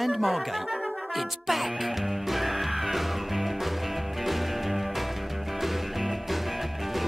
Land Margate. It's back!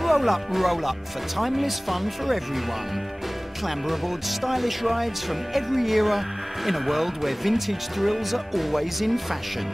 Roll up, roll up for timeless fun for everyone. Clamber aboard stylish rides from every era in a world where vintage thrills are always in fashion.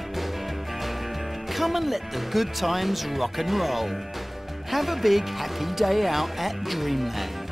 Come and let the good times rock and roll. Have a big happy day out at Dreamland.